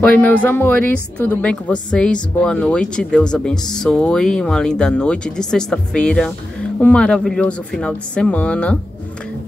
Oi, meus amores, tudo bem com vocês? Boa noite, Deus abençoe. Uma linda noite de sexta-feira, um maravilhoso final de semana.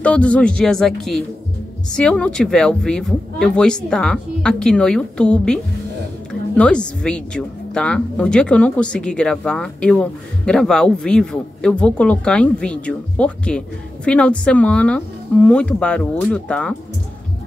Todos os dias aqui. Se eu não tiver ao vivo, eu vou estar aqui no YouTube, nos vídeos, tá? No dia que eu não conseguir gravar, eu gravar ao vivo, eu vou colocar em vídeo. Por quê? Final de semana, muito barulho, tá?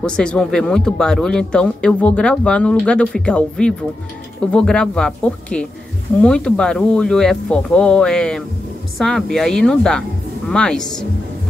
Vocês vão ver muito barulho, então eu vou gravar. No lugar de eu ficar ao vivo, eu vou gravar. Por quê? Muito barulho, é forró, é... Sabe? Aí não dá. Mas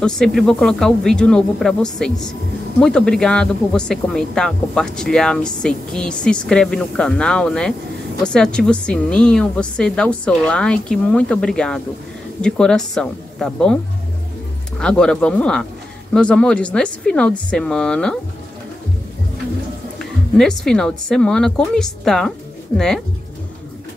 eu sempre vou colocar o vídeo novo para vocês. Muito obrigado por você comentar, compartilhar, me seguir, se inscreve no canal, né? Você ativa o sininho, você dá o seu like. Muito obrigado de coração, tá bom? Agora vamos lá. Meus amores, nesse final de semana, nesse final de semana, como está, né?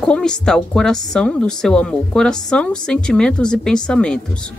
Como está o coração do seu amor? Coração, sentimentos e pensamentos.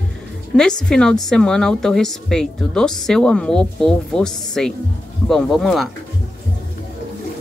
Nesse final de semana, ao teu respeito, do seu amor por você. Bom, vamos lá.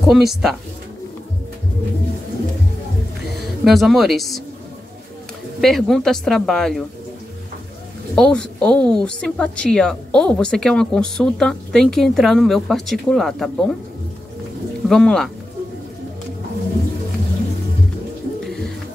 Como está? Meus amores, perguntas trabalho ou, ou simpatia, ou você quer uma consulta, tem que entrar no meu particular, tá bom? Vamos lá.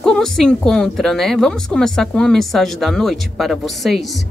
Como se encontra, né? Vamos começar com uma mensagem da noite para vocês.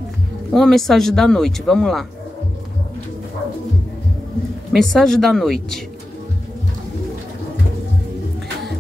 Uma mensagem da noite, vamos lá. Mensagem da noite.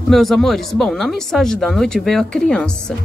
Meus amores, bom, na mensagem da noite veio a criança.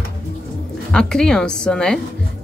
A criança, né?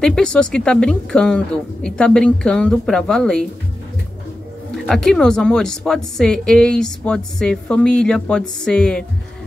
Tem pessoas que tá brincando e tá brincando para valer. Aqui, meus amores, pode ser ex, pode ser família, pode ser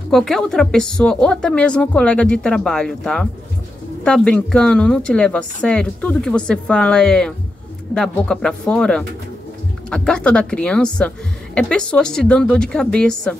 qualquer outra pessoa ou até mesmo colega de trabalho, tá? Tá brincando, não te leva a sério, tudo que você fala é da boca para fora. A carta da criança é pessoas te dando dor de cabeça.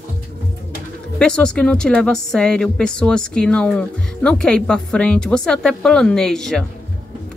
Pessoas que não te levam a sério, pessoas que não não quer ir para frente, você até planeja,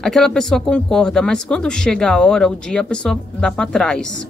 Aquela pessoa concorda, mas quando chega a hora, o dia, a pessoa dá para trás.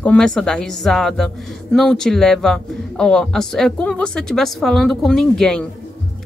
Começa a dar risada, não te leva. Ó, é como você estivesse falando com ninguém.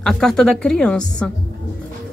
A carta da criança.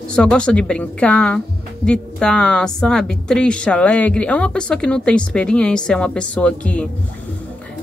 Só gosta de brincar, de estar, tá, sabe, triste, alegre. É uma pessoa que não tem experiência, é uma pessoa que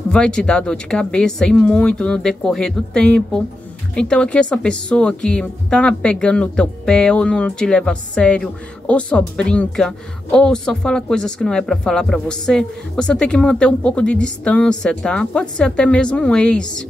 vai te dar dor de cabeça e muito no decorrer do tempo. Então aqui essa pessoa que tá pegando no teu pé ou não te leva a sério, ou só brinca, ou só fala coisas que não é para falar para você, você tem que manter um pouco de distância, tá? Pode ser até mesmo um ex,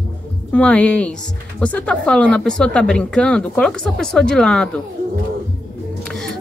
uma ex. Você tá falando, a pessoa tá brincando, coloca essa pessoa de lado.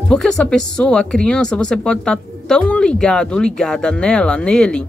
Porque essa pessoa, a criança, você pode estar tá tão ligado, ligada nela, nele,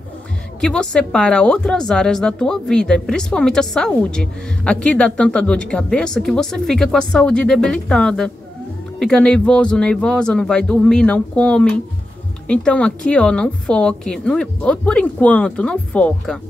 que você para outras áreas da tua vida, principalmente a saúde. Aqui dá tanta dor de cabeça que você fica com a saúde debilitada. Fica nervoso, nervosa, não vai dormir, não come. Então aqui, ó, não foque. Não, por enquanto, não foca.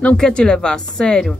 Não quer te levar a sério?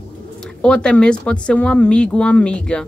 Ou até mesmo pode ser um amigo, uma amiga.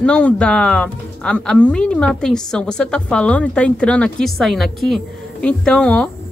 Não dá a, a mínima atenção. Você tá falando e tá entrando aqui, saindo aqui. Então, ó,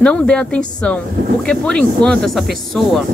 não dê atenção, porque por enquanto essa pessoa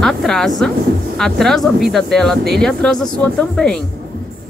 atrasa, atrasa a vida dela, dele e atrasa a sua também,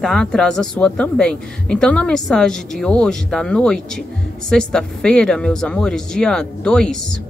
tá? Atrasa a sua também. Então na mensagem de hoje, da noite, sexta-feira, meus amores, dia 2,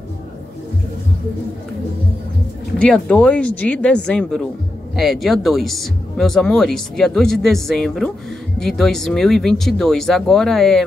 dia 2 de dezembro, é, dia 2, meus amores, dia 2 de dezembro de 2022, agora é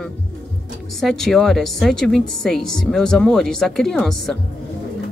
7 horas, 7 e 26 Meus amores, a criança.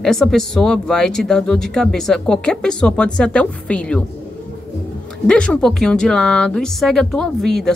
Essa pessoa vai te dar dor de cabeça. Qualquer pessoa, pode ser até um filho. Deixa um pouquinho de lado e segue a tua vida,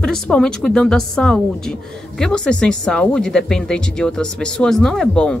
principalmente cuidando da saúde. Porque você sem saúde, dependente de outras pessoas, não é bom,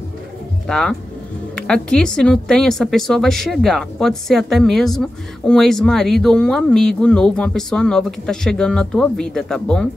tá? Aqui, se não tem, essa pessoa vai chegar. Pode ser até mesmo um ex-marido ou um amigo novo, uma pessoa nova que está chegando na tua vida, tá bom?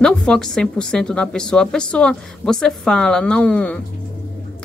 Não foque 100% na pessoa. A pessoa, você fala, não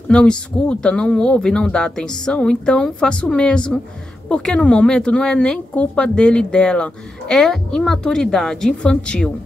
não escuta, não ouve, não dá atenção, então faça o mesmo. Porque no momento não é nem culpa dele e dela, é imaturidade infantil.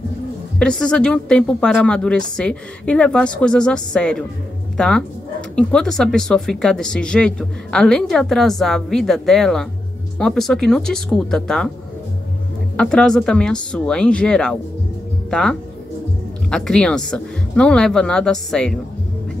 Precisa de um tempo para amadurecer e levar as coisas a sério, tá? Enquanto essa pessoa ficar desse jeito, além de atrasar a vida dela, uma pessoa que não te escuta, tá? Atrasa também a sua, em geral, tá? A criança não leva nada a sério.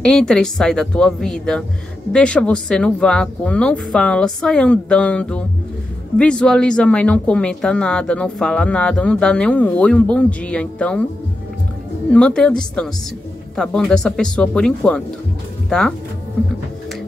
Entra e sai da tua vida, deixa você no vácuo, não fala, sai andando, visualiza, mas não comenta nada, não fala nada, não dá nem um oi, um bom dia. Então, mantenha a distância, tá bom? Dessa pessoa por enquanto, tá?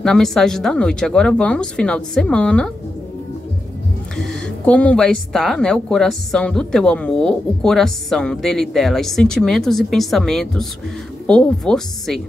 Na mensagem da noite. Agora vamos, final de semana. Como vai estar, né? O coração do teu amor, o coração dele e dela, os sentimentos e pensamentos por você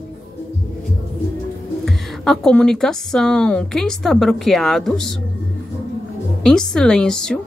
a comunicação. Quem está bloqueados, em silêncio,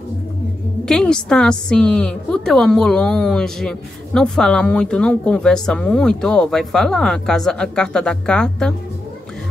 quem está assim, com o teu amor longe, não fala muito, não conversa muito, ó, vai falar. A, casa, a carta da carta.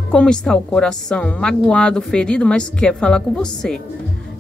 Como está o coração? Magoado, ferido, mas quer falar com você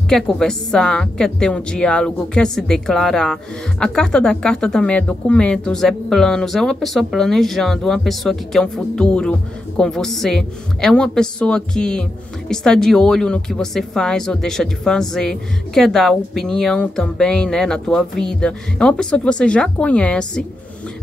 quer conversar, quer ter um diálogo, quer se declarar. A carta da carta também é documentos, é planos, é uma pessoa planejando, uma pessoa que quer um futuro com você, é uma pessoa que está de olho no que você faz ou deixa de fazer, quer dar opinião também, né, na tua vida. É uma pessoa que você já conhece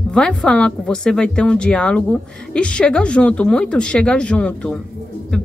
vai falar com você, vai ter um diálogo e chega junto. Muitos chega junto,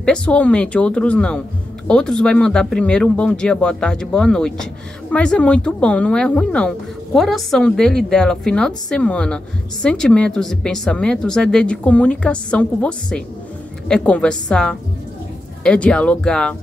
pessoalmente, outros não. Outros vai mandar primeiro um bom dia, boa tarde, boa noite. Mas é muito bom, não é ruim não. Coração dele e dela, final de semana, sentimentos e pensamentos é de, comunicação com você. É conversar, é dialogar,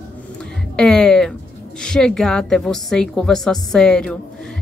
é chegar até você e conversar sério,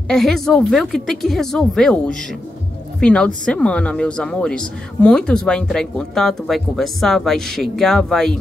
é resolver o que tem que resolver hoje. Final de semana, meus amores. Muitos vai entrar em contato, vai conversar, vai chegar, vai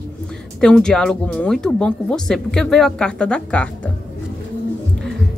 ter um diálogo muito bom com você, porque veio a carta da carta.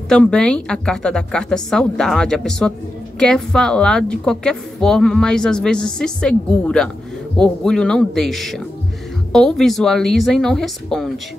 Também a carta da carta é saudade, a pessoa quer falar de qualquer forma, mas às vezes se segura, o orgulho não deixa. Ou visualiza e não responde.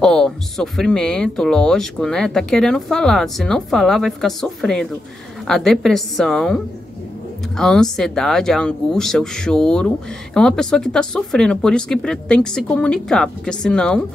Ó, oh, sofrimento, lógico, né? Tá querendo falar, se não falar vai ficar sofrendo. A depressão a ansiedade, a angústia, o choro. É uma pessoa que está sofrendo, por isso que tem que se comunicar, porque senão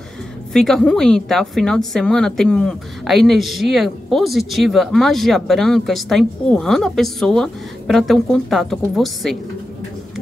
fica ruim, tá? O final de semana tem a energia positiva, magia branca está empurrando a pessoa para ter um contato com você.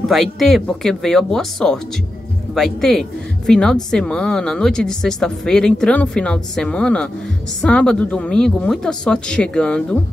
Vai ter, porque veio a boa sorte. Vai ter. Final de semana, noite de sexta-feira, entrando no final de semana, sábado, domingo, muita sorte chegando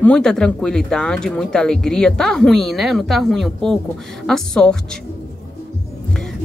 muita tranquilidade, muita alegria. Tá ruim, né? Não tá ruim um pouco? A sorte.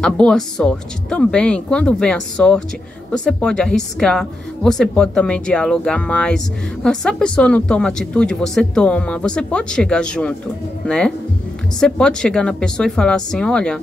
A boa sorte. Também, quando vem a sorte, você pode arriscar, você pode também dialogar mais. Se a pessoa não toma atitude, você toma. Você pode chegar junto, né? Você pode chegar na pessoa e falar assim: olha,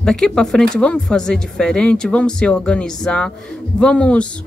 daqui para frente vamos fazer diferente, vamos se organizar, vamos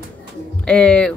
é,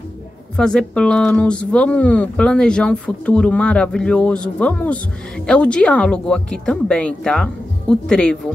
fazer planos, vamos planejar um futuro maravilhoso, vamos. É o diálogo aqui também, tá? O trevo.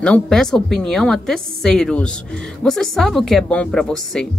Não peça opinião a terceiros. Você sabe o que é bom para você.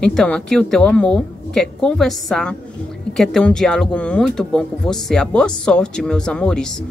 Então, aqui o teu amor quer conversar e quer ter um diálogo muito bom com você. A boa sorte, meus amores.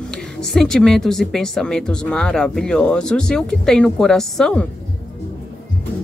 Sentimentos e pensamentos maravilhosos e o que tem no coração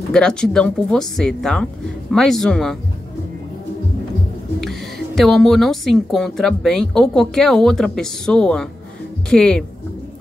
Gratidão por você, tá? Mais uma. Teu amor não se encontra bem ou qualquer outra pessoa que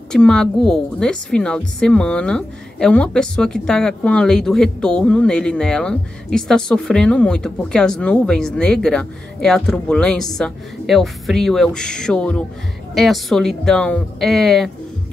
te magoou nesse final de semana é uma pessoa que está com a lei do retorno nele e nela está sofrendo muito porque as nuvens negras é a turbulência é o frio é o choro é a solidão é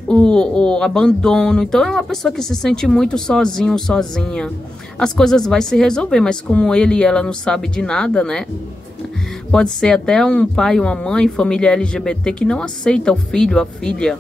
o, o abandono. Então é uma pessoa que se sente muito sozinho, sozinha. As coisas vai se resolver, mas como ele e ela não sabe de nada, né? Pode ser até um pai, uma mãe, família LGBT que não aceita o filho, a filha,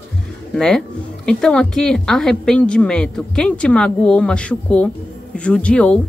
né? Então aqui arrependimento. Quem te magoou, machucou, judiou,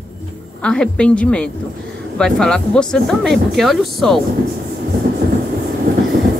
arrependimento. Vai falar com você também, porque olha o sol.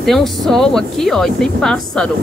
Tem um sol aqui, ó, e tem pássaro.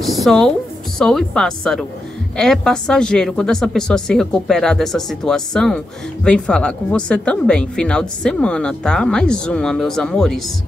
Sol, sol e pássaro. É passageiro. Quando essa pessoa se recuperar dessa situação, vem falar com você também. Final de semana, tá? Mais uma, meus amores.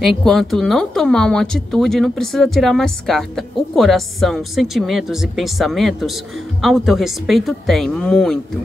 Enquanto não tomar uma atitude, não precisa tirar mais carta. O coração, sentimentos e pensamentos ao teu respeito tem muito.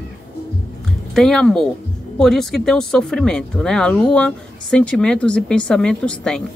Tem amor. Por isso que tem o sofrimento, né? A lua, sentimentos e pensamentos tem.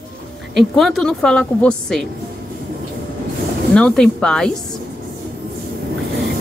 Enquanto não falar com você, não tem paz.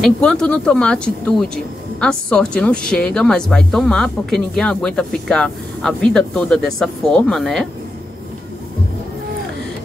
Enquanto não tomar atitude, a sorte não chega, mas vai tomar, porque ninguém aguenta ficar a vida toda dessa forma, né?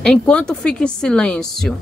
Enquanto fica em silêncio,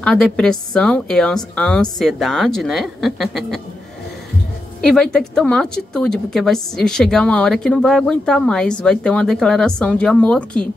a depressão e a ansiedade, né? e vai ter que tomar atitude, porque vai chegar uma hora que não vai aguentar mais, vai ter uma declaração de amor aqui.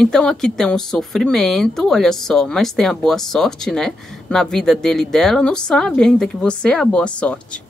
Então aqui tem um sofrimento, olha só, mas tem a boa sorte, né? Na vida dele e dela, não sabe ainda que você é a boa sorte.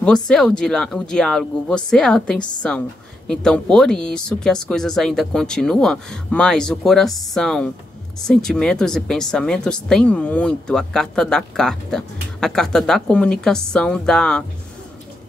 Você é o, o diálogo, você é a atenção. Então, por isso que as coisas ainda continuam, mas o coração, sentimentos e pensamentos tem muito a carta da carta, a carta da comunicação, da,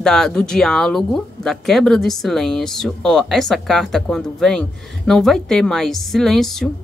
da do diálogo, da quebra de silêncio. Ó, essa carta quando vem, não vai ter mais silêncio,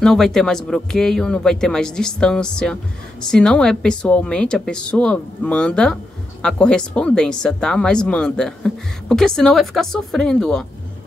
não vai ter mais bloqueio, não vai ter mais distância. Se não é pessoalmente, a pessoa manda a correspondência, tá? Mas manda. Porque senão vai ficar sofrendo, ó.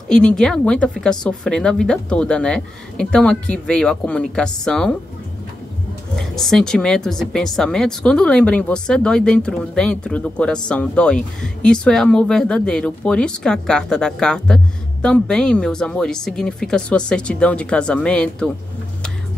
E ninguém aguenta ficar sofrendo a vida toda, né? Então aqui veio a comunicação, sentimentos e pensamentos. Quando lembra em você, dói dentro, dentro do coração, dói. Isso é amor verdadeiro. Por isso que a carta da carta também, meus amores, significa sua certidão de casamento,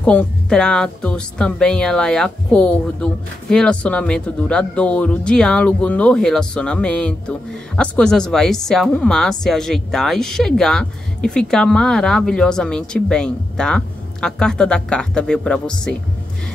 contratos, também ela é acordo, relacionamento duradouro, diálogo no relacionamento. As coisas vai se arrumar, se ajeitar e chegar e ficar maravilhosamente bem, tá? A carta da carta veio para você.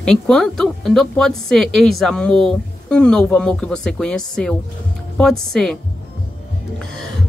Enquanto não pode ser ex-amor, um novo amor que você conheceu, pode ser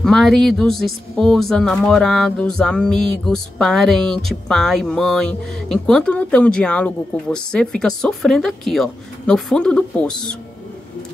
maridos, esposa, namorados, amigos, parente, pai, mãe. Enquanto não tem um diálogo com você, fica sofrendo aqui, ó, no fundo do poço.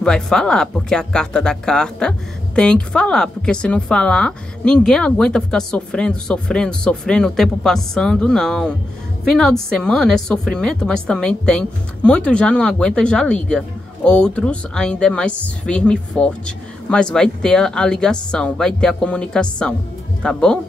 Vai falar, porque a carta da carta tem que falar, porque se não falar, ninguém aguenta ficar sofrendo, sofrendo, sofrendo, o tempo passando, não. Final de semana é sofrimento, mas também tem. Muitos já não aguenta já liga. Outros ainda é mais firme e forte mas vai ter a ligação, vai ter a comunicação, tá bom?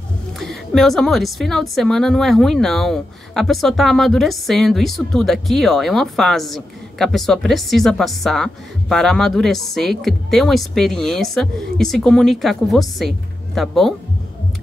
Meus amores, final de semana não é ruim não. A pessoa tá amadurecendo. Isso tudo aqui, ó, é uma fase que a pessoa precisa passar para amadurecer, ter uma experiência e se comunicar com você, tá bom?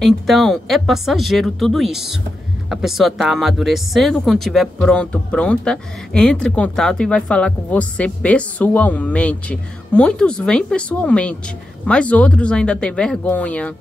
Então, é passageiro tudo isso a pessoa está amadurecendo, quando estiver pronto, pronta, entre em contato e vai falar com você pessoalmente. Muitos vêm pessoalmente, mas outros ainda têm vergonha,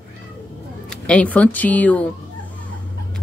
é infantil,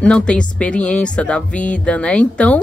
não tem experiência da vida, né? Então,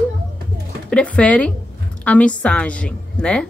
prefere a mensagem, né?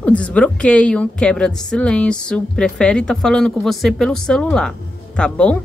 O desbloqueio, quebra de silêncio, prefere estar tá falando com você pelo celular, tá bom?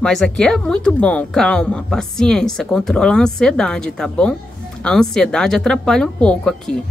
Mas aqui é muito bom, calma, paciência, controla a ansiedade, tá bom? A ansiedade atrapalha um pouco aqui.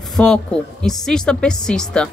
Foco, insista, persista.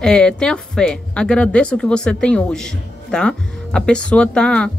É, tenha fé, agradeça o que você tem hoje, tá? A pessoa tá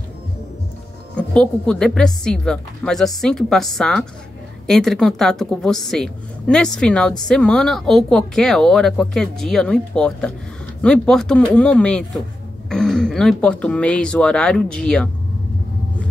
um pouco depressiva, mas assim que passar, entre em contato com você. Nesse final de semana ou qualquer hora, qualquer dia, não importa. Não importa o momento, não importa o mês, o horário, o dia.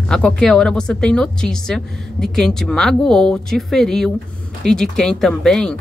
A qualquer hora você tem notícia de quem te magoou, te feriu e de quem também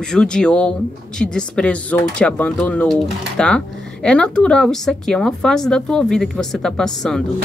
judiou, te desprezou, te abandonou, tá? É natural isso aqui, é uma fase da tua vida que você tá passando.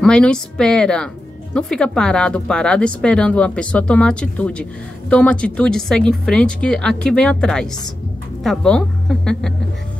Mas não espera, não fica parado, parado esperando uma pessoa tomar atitude. Toma atitude, segue em frente que aqui vem atrás. Tá bom?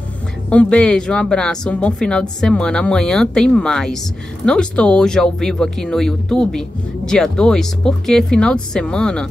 Um beijo, um abraço, um bom final de semana. Amanhã tem mais. Não estou hoje ao vivo aqui no YouTube, dia 2, porque final de semana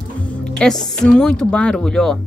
é muito barulho, ó.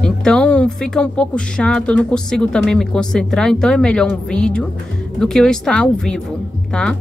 Então fica um pouco chato, eu não consigo também me concentrar, então é melhor um vídeo do que eu estar ao vivo, tá?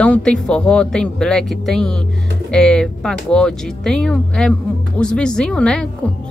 Então tem forró, tem black, tem é, pagode, tem é, os vizinhos, né?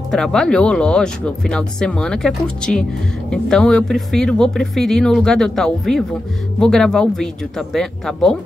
Trabalhou, lógico, final de semana quer curtir. Então eu prefiro, vou preferir, no lugar de eu estar ao vivo, vou gravar o vídeo, tá, bem, tá bom?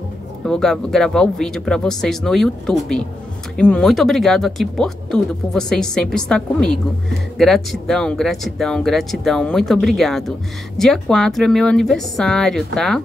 Eu vou gravar o vídeo para vocês no YouTube. E muito obrigado aqui por tudo, por vocês sempre estar comigo. Gratidão, gratidão, gratidão. Muito obrigado. Dia 4 é meu aniversário, tá?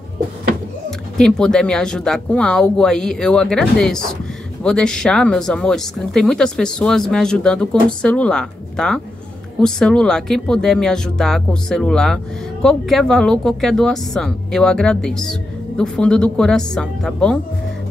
Quem puder me ajudar com algo aí, eu agradeço. Vou deixar, meus amores, tem muitas pessoas me ajudando com o celular, tá? O celular, quem puder me ajudar com o celular, qualquer valor, qualquer doação, eu agradeço. Do fundo do coração, tá bom?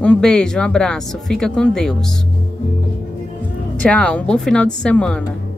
Um beijo, um abraço, fica com Deus. Tchau, um bom final de semana.